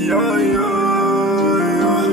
Yeah, yeah, yeah.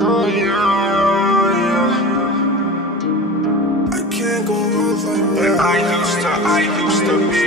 Oh, yeah, yeah. I can't go on like that. I used to, I used to be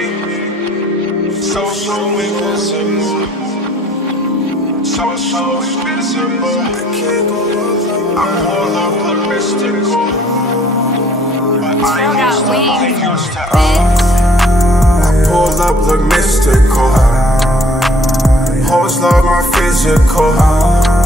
so, so invincible. So, so invincible. I can't go on I'm up the mystical. But I used to, I used to. I pull up, look mystical. Hoes love my physical.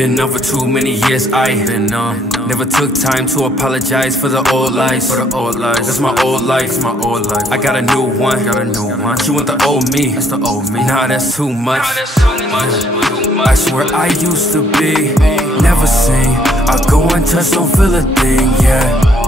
Been numb for too many years, I been numb. Never took time to apologize for the old lies. For the old lies. That's my old life. That's my old life. I got a new one. Got a new one. She want the old me. That's the old me. Nah, that's too much. I swear I used to be. Never seen. I go and touch, don't feel a thing, yeah.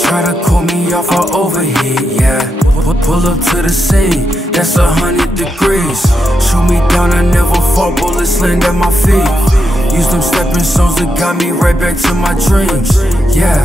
Try to cool me off, I overheat, yeah. Pull, pull up to the scene, that's a hundred degrees. Shoot me down, I never fall, bullets land at my feet. Use them stepping stones that got me right back to my dreams. Yeah,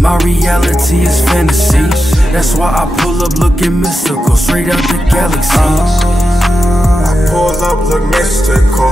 my reality is fantasy. That's why I pull up looking mystical, straight out the galaxy. I pull up, look mystical.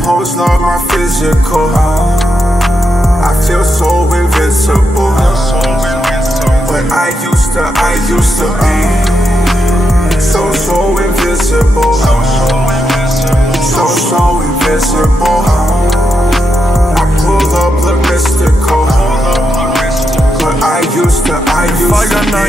Hoes love my physical. I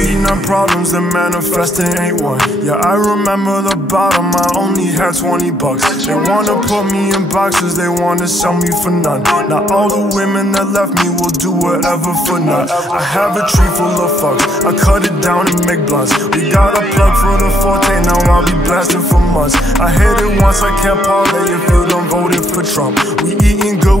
99 problems that manifesting ain't one. Yeah, I remember the bottom, I only had 20 bucks. They wanna put me in boxes, they wanna sell me for none. Now all the women that left me will do whatever for none. I have a tree full of fucks, I cut it down and make blunts. We got a plug for the forte, now I'll be blasting for months. I hit it once, I can't parlay if you don't voted for Trump. We eating good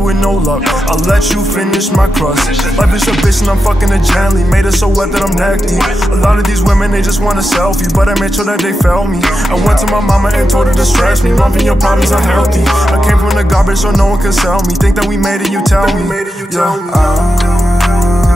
with no luck. I'll let you finish my crust. Life is a bitch and I'm fucking a gently. Made it so wet that I'm deep. A lot of these women, they just want a selfie, but I made sure that they felt me. I went to my mama and told her to stress me. Lumping your problems are healthy. I came from the garbage, so no one can sell me. Think that we made it, you tell me. Yeah.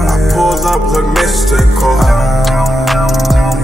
I pull up, look mystical.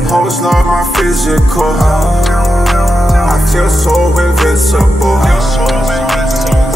Hoes love my physical. I feel so invincible.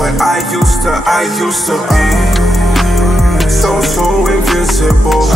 But I used to, I used to be so. So invincible.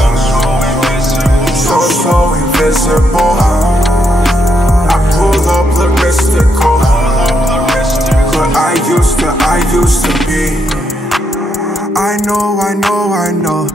I know, I know, I know.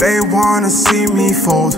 They wanna see me fold.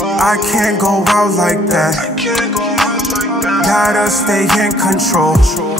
I can't go out like that. Gotta stay in control.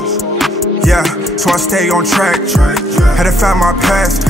Yeah, so I stay on track. Had to find my past,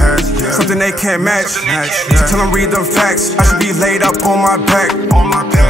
Something they can't match. So tell them read them facts. I should be laid up on my back.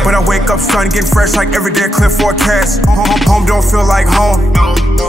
But I wake up, sun getting fresh like every day, clear forecast. Home, don't feel like home.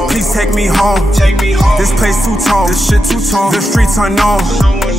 Please take me home. Take me home. This place too tone. This shit too tone. The streets unknown.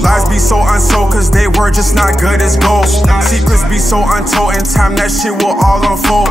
Lies be so unsold, cause they were just not good as gold. Secrets be so untold, in time that shit will all unfold.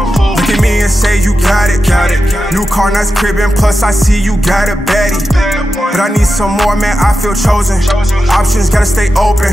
Say you got it. Got it. New car, nice crib, and plus I see you got a baddie. But I need some more, man. I feel chosen. Options gotta stay open.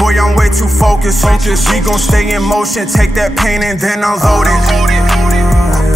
Boy, I'm way too focused. Focus. We gon' stay in motion. Take that pain and then unload it.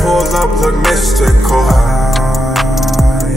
Pull up, look mystical.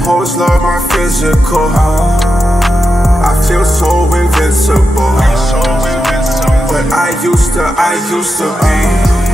Hoes love my physical. I feel so invincible. So invincible. But I used to, I used to be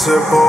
invincible.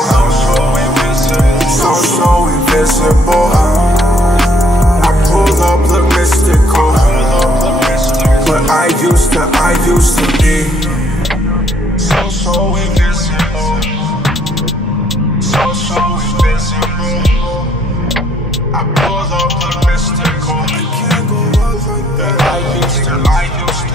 So, so invincible.